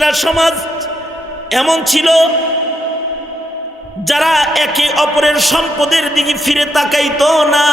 একটা সমাজ এমন ছিল যারা একে অপরের সম্পদের দিকে ফিরে তাকাইত না।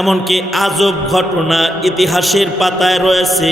এমনকি আজব ঘটনা ইতিহাসের পাতায় রয়েছে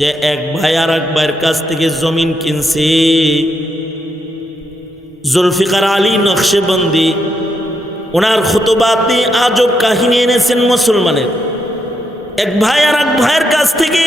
যে এক ভাই আর এক ভাইয়ের কাছ থেকে জমিন কিনছে। জুলফিকার আলী নকশেবন্দি, ওনার খুতবাতে আজব কাহিনী এনেছেন মুসলমানের। এক ভাই আর এক ভাইয়ের কাছ থেকে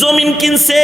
জমিন কিনছে।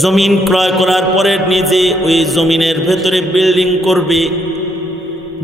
জমিন ক্রয় করার পরে নিজে ওই জমিনের ভেতরে বিল্ডিং করবে।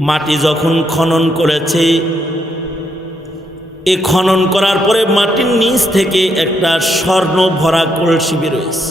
মাটি যখন খনন করেছে, এ খনন করার পরে মাটির নিচ থেকে একটা স্বর্ণ ভরা কলসি বেরোয়েছে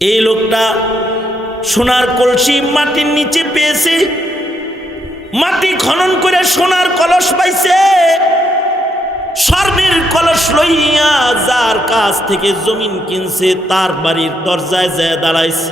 এই লোকটা সোনার কলসি মাটির নিচে পেয়েছে। মাটি খনন করে সোনার কলস পাইছে। স্বর্ণের কলস লইয়া যার কাছ থেকে জমিন কিনছে, তার বাড়ির দরজায় যায় দাঁড়াইছে।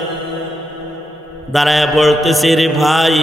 দাঁড়ায় বলতেছে, রে ভাই,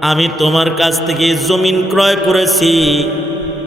আমি তোমার কাছ থেকে জমিন ক্রয় করেছি,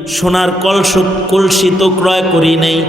সোনার কলস, কলসি তো ক্রয় করি নাই।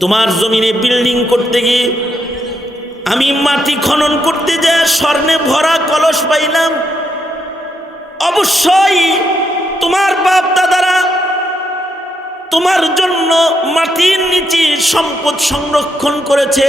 তোমার জমিনে বিল্ডিং করতে গিয়ে আমি মাটি খনন করতে যা স্বর্ণে অবশ্যই তোমার বাপ দাদারা তোমার জন্য মাটির নিচে সম্পদ সংরক্ষণ করেছে।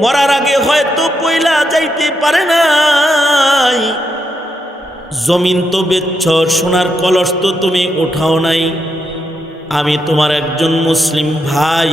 মরার আগে হয়তো পয়লা যাইতে পারে নাই। জমিন তো বেচ্ছ সোনার কলস তো তুমি ওঠাও নাই। আমি তোমার একজন মুসলিম ভাই।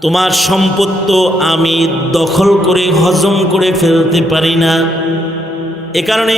তোমার সম্পদ তো আমি দখল করে হজম করে ফেলতে পারি না। এ কারণে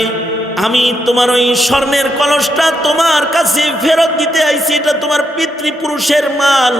আমি তোমার ওই স্বর্ণের কলসটা তোমার কাছে ফেরত দিতে আইছি, এটা তোমার পিতৃপুরুষের মাল।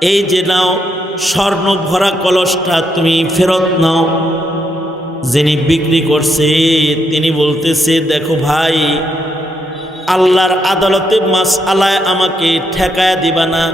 এই যে নাও, স্বর্ণ ভরা কলসটা তুমি ফেরত নাও। যিনি বিক্রি করছে, তিনি বলতেছে, দেখো ভাই, আল্লাহর আদালতে মাস আলায় আমাকে ঠেকায় দিবা না।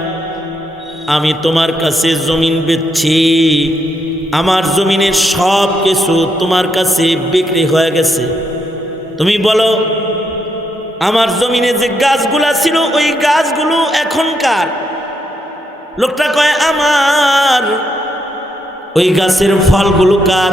আমি তোমার কাছে জমিন বেচছি। আমার জমিনের সব কিছু তোমার কাছে বিক্রি হয়ে গেছে। তুমি বলো, আমার জমিনে যে গাছগুলা ছিল, ওই গাছগুলো এখনকার লোকটা কয়, আমার। ওই গাছের ফলগুলো কার?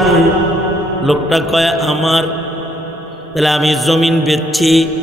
লোকটা কয়, আমার। তাহলে আমি জমিন বেচছি,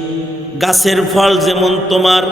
গাছের ফল যেমন তোমার,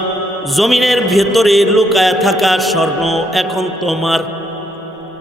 জমিনের ভেতরে লুকায় থাকা স্বর্ণ এখন তোমার।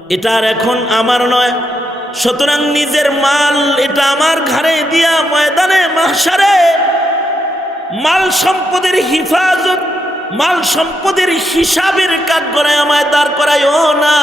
এটা আর এখন আমার নয়। সুতরাং নিজের মাল এটা আমার ঘাড়ে দিয়া ময়দানে মাসারে মাল সম্পদের হিফাজত, মাল সম্পদের হিসাবের কাজ করায় আমায় দাঁড় করায় ও না।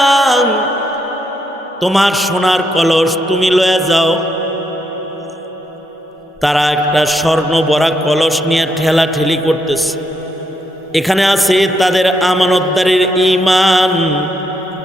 তোমার সোনার কলস তুমি লয়ে যাও। তারা একটা স্বর্ণ বরা কলস নিয়ে ঠেলা ঠেলি করতেছে। এখানে আছে তাদের আমানতদারের ইমান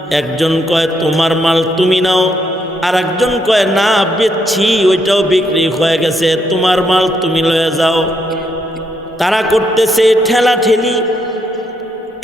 একজন কয়, তোমার মাল তুমি নাও। আর একজন কয়, না, বেচছি, ওইটাও বিক্রি হয়ে গেছে। তোমার মাল তুমি লয়ে যাও। তারা করতেছে ঠেলা ঠেলি।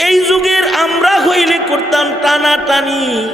এই যুগের আমরা হইলে করতাম টানা টানি,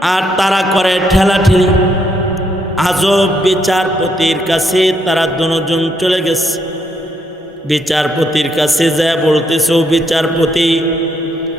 আর তারা করে ঠেলা ঠেলি। আজব বিচারপতির কাছে তারা দুজন চলে গেছে। বিচারপতির কাছে যা বলতেছ বিচারপতি,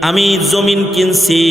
আমি জমিন কিনছি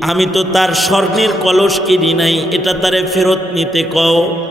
আমি তো তার স্বর্ণের কলস কিনি নাই, এটা তারে ফেরত নিতে কও।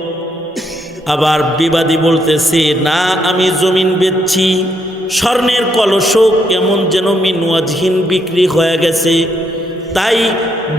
আবার বিবাদী বলতেছে, না, আমি জমিন বেচছি, স্বর্ণের কলসও কেমন যেন মিনুয়াজহীন বিক্রি হয়ে গেছে। তাই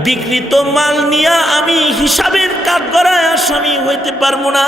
বিকৃত মাল নিয়ে আমি হিসাবের কাঠগড়ায় আসামি হইতে পারব না।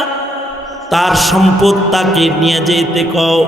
তার সম্পদ তাকে নিয়ে যেতে কও।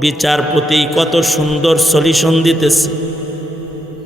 বিচারপতি কত সুন্দর সলিউশন দিতেছে।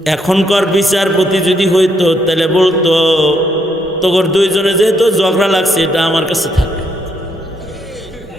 এখনকার বিচারপতি যদি হইতো, তাহলে বলতো তোর দুইজনে যেহেতু ঝগড়া লাগছে, এটা আমার কাছে থাকে।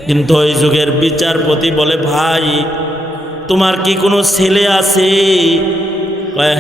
কিন্তু ওই যুগের বিচারপতি বলে, ভাই, তোমার কি কোনো ছেলে আছে?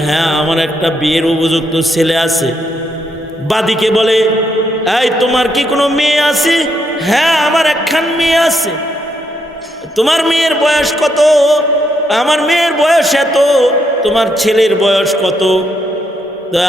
হ্যাঁ আমার একটা বিয়ের উপযুক্ত ছেলে আছে। বাদিকে বলে, এই, তোমার কি কোনো মেয়ে আছে? হ্যাঁ আমার একখান মেয়ে আছে। তোমার মেয়ের বয়স কত? আমার মেয়ের বয়স এত। তোমার ছেলের বয়স কত?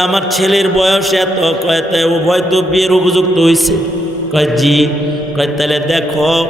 আমার ছেলের বয়স এত। কয়, তাই উভয় তো বিয়ের উপযুক্ত হয়েছে কয়, জি। কয়, তাহলে দেখো,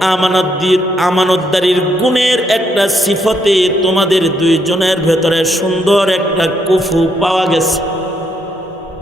আমানতদির আমানতদারির গুণের একটা সিফতে তোমাদের দুইজনের ভেতরে সুন্দর একটা কুফু পাওয়া গেছে।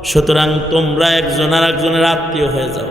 সুতরাং তোমরা একজন আর একজনের আত্মীয় হয়ে যাও।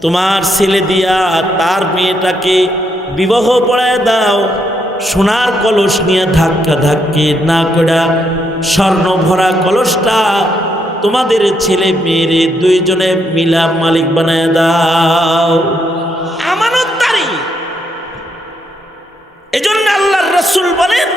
তোমার ছেলে দিয়া তার মেয়েটাকে বিবাহ পড়ায় দাও। সোনার কলস নিয়ে ধাক্কা ধাক্কি না করা স্বর্ণ ভরা কলসটা তোমাদের ছেলে মেয়েরে দুইজনে মিলা মালিক বানায় দাও। আমানতদারি এজন্য আল্লাহর রসুল বলেন,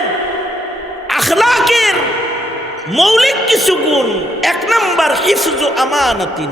আখলাকের মৌলিক কিছু গুণ, এক নাম্বার হিফজু আমানাতিন।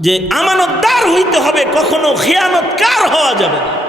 যে আমানতদার হইতে হবে, কখনো খেয়ানতকার হওয়া যাবে না।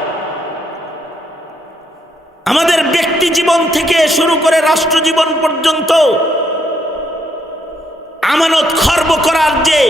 আমাদের ব্যক্তি জীবন থেকে শুরু করে রাষ্ট্র জীবন পর্যন্ত আমানত খর্ব করার যে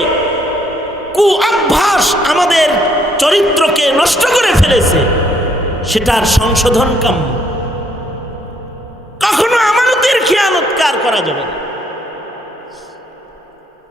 কু অভ্যাস আমাদের চরিত্রকে নষ্ট করে ফেলেছে, সেটার সংশোধন কাম্য কখনো আমানতের খেয়ানতকার করা যাবে না।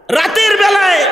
রাতের বেলায়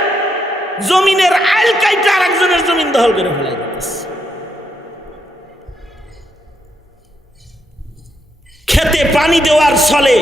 জমিনের আইল কাইটা আর একজনের জমিন দখল করে ফেলাই দিতেছে খেতে পানি দেওয়ার ছলে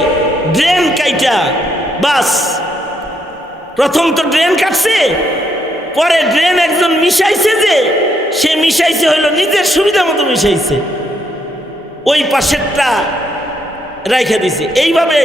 ড্রেন কাইটা, বাস। প্রথম তো ড্রেন কাটছে, পরে ড্রেন একজন মিশাইছে যে, সে মিশাইছে হইল নিজের সুবিধা মতো মিশাইছে। ওই পাশেরটা রাইখা দিছে। এইভাবে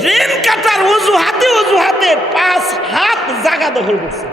ড্রেন কাটার অজু হাতে অজু হাতে পাঁচ হাত জায়গা দখল করছে।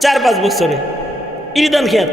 চার পাঁচ বছরে। ইরিদান খেয়াত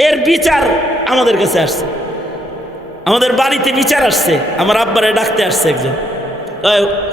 এর বিচার আমাদের কাছে আসছে। আমাদের বাড়িতে বিচার আসছে, আমার আব্বারে ডাকতে আসছে একজন।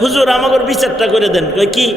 হুজুর আমাকে বিচারটা করে দেন। কয়, কি?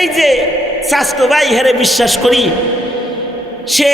এই যে স্বাস্থ্য ভাই হেরে বিশ্বাস করি, সে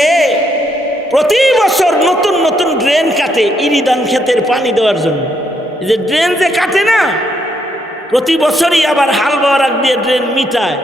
প্রতি বছর নতুন নতুন ড্রেন কাটে ইরিদান ক্ষেতের পানি দেওয়ার জন্য। যে ড্রেন যে কাটে না, প্রতি বছরই আবার হাল বাওয়ার আগ দিয়ে ড্রেন মিটায়।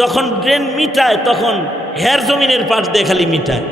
যখন ড্রেন মিটায়, তখন হের জমিনের পাশ দিয়ে খালি মিটায়।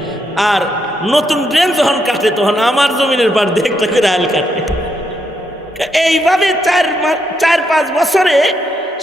আর নতুন ড্রেন যখন কাটে, তখন আমার জমিনের দিয়ে একটা করে হাল কাটে। এইভাবে চার চার পাঁচ বছরে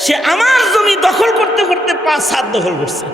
সে আমার জমি দখল করতে করতে পাঁচ, সাত দখল করছে।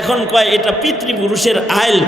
এখন কয়, এটা পিতৃপুরুষের আইল,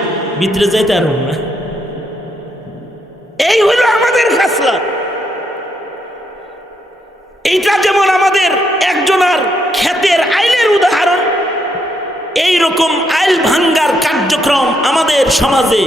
ভিতরে যাইতে আর না। এই হলো আমাদের খাসলা এইটা যেমন আমাদের একজনার ক্ষেতের আইলের উদাহরণ এই রকম আইল ভাঙ্গার কার্যক্রম আমাদের সমাজে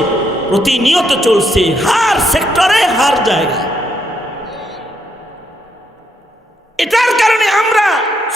প্রতিনিয়ত চলছে, হার সেক্টরে হার জায়গায়। এটার কারণে আমরা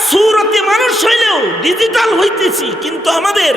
সুরতে মানুষ হইলেও ডিজিটাল হইতেছি, কিন্তু আমাদের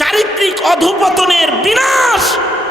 চারিত্রিক অধপতনের বিনাশ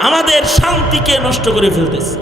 আমাদের শান্তিকে নষ্ট করে ফেলতেছে।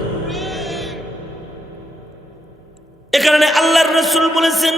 এ কারণে আল্লাহর রসুল বলেছেন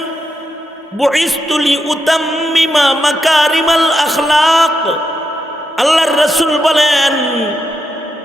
মাকারিমাল আল্লাহর রসুল বলেন,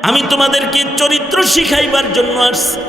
আমি তোমাদেরকে চরিত্র শিখাইবার জন্য আসছি।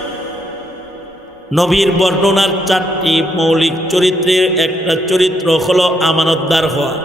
নবীর বর্ণনার চারটি মৌলিক চরিত্রের একটা চরিত্র হলো আমানতদার হওয়া।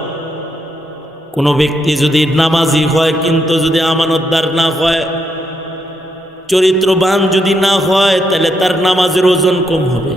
কোনো ব্যক্তি যদি নামাজি হয়, কিন্তু যদি আমানতদার না হয়, চরিত্রবান যদি না হয়, তাহলে তার নামাজের ওজন কম হবে।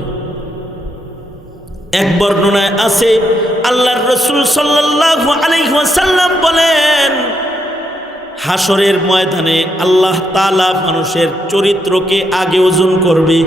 এক বর্ণনায় আছে, আল্লাহর রসুল সাল্লাল্লাহু আলাইহি ওয়াসাল্লাম বলেন হাসরের ময়দানে আল্লাহ তাআলা মানুষের চরিত্রকে আগে ওজন করবে।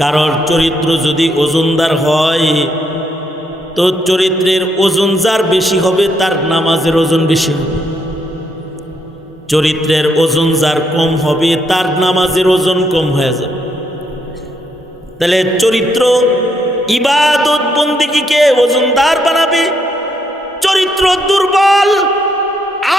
কারোর চরিত্র যদি ওজনদার হয়, তো চরিত্রের ওজন যার বেশি হবে, তার নামাজের ওজন বেশি হবে। চরিত্রের ওজন যার কম হবে, তার নামাজের ওজন কম হয়ে যাবে। তাহলে চরিত্র ইবাদত বন্দিকে ওজনদার বানাবে, চরিত্র দুর্বল,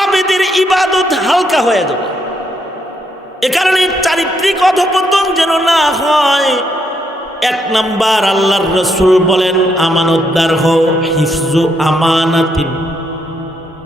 আবেদের ইবাদত হালকা হয়ে যাবে। এ কারণে চারিত্রিক অধপতন যেন না হয়, এক নাম্বার আল্লাহর রসুল বলেন, আমানতদার হও হিফজু আমানাতিন।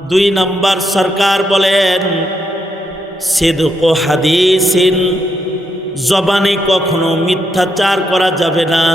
দুই নাম্বার সরকার বলেন, সেদক হাদিসিন, জবানে কখনো মিথ্যাচার করা যাবে না।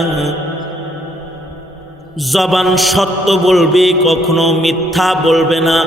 জবান সত্য বলবে, কখনো মিথ্যা বলবে না।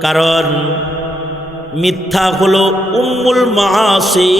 কারণ মিথ্যা হলো উম্মুল মাসি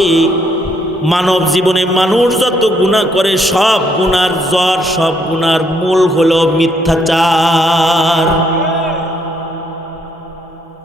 মানব জীবনে মানুষ যত গুণা করে, সব গুনার জ্বর, সব গুনার মূল হলো মিথ্যাচার।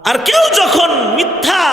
আর কেউ যখন মিথ্যা,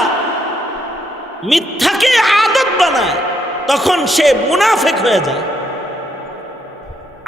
মিথ্যাকে আদত বানায়, তখন সে মুনাফেক হয়ে যায়।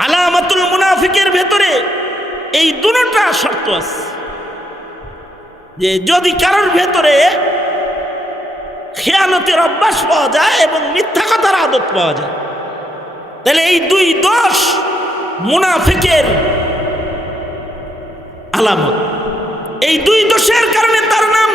আলামাতুল মুনাফিকের ভেতরে এই দুটা শর্ত আছে। যে যদি কারোর ভেতরে খেয়ানতের অভ্যাস পাওয়া যায় এবং মিথ্যা কথার আদত পাওয়া যায়, তাহলে এই দুই দোষ মুনাফিকের আলামত। এই দুই দোষের কারণে তার নাম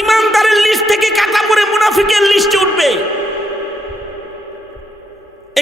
ইমানদারের লিস্ট থেকে কাটা পড়ে মুনাফিকের লিস্টে উঠবে।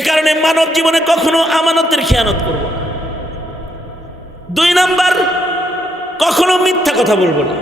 কারণে মানব জীবনে কখনো আমানতের খেয়ানত করব না। দুই নাম্বার, কখনো মিথ্যা কথা বলব না।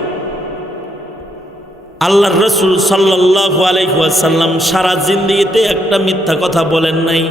আল্লাহর রসুল সাল্লাহ আলাইসাল্লাম সারা জিন্দিগিতে একটা মিথ্যা কথা বলেন নাই।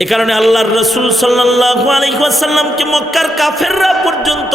এ কারণে আল্লাহর রসুল সাল্লাহ আলাইসাল্লামকে মক্কার কাফেররা পর্যন্ত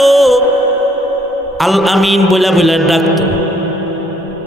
আল আমিন বইলা বইলা ডাকত।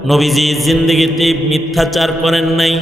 নবীজি জিন্দগিতে মিথ্যাচার করেন নাই।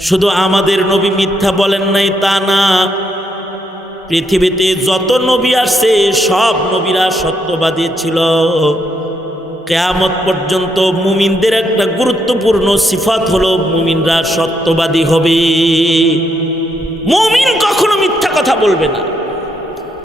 শুধু আমাদের নবী মিথ্যা বলেন নাই, তা না। পৃথিবীতে যত নবী আসছে, সব নবীরা সত্যবাদী ছিল। কেয়ামত পর্যন্ত মুমিনদের একটা গুরুত্বপূর্ণ সিফাত হলো, মুমিনরা সত্যবাদী হবে। মুমিন কখনো মিথ্যা কথা বলবে না।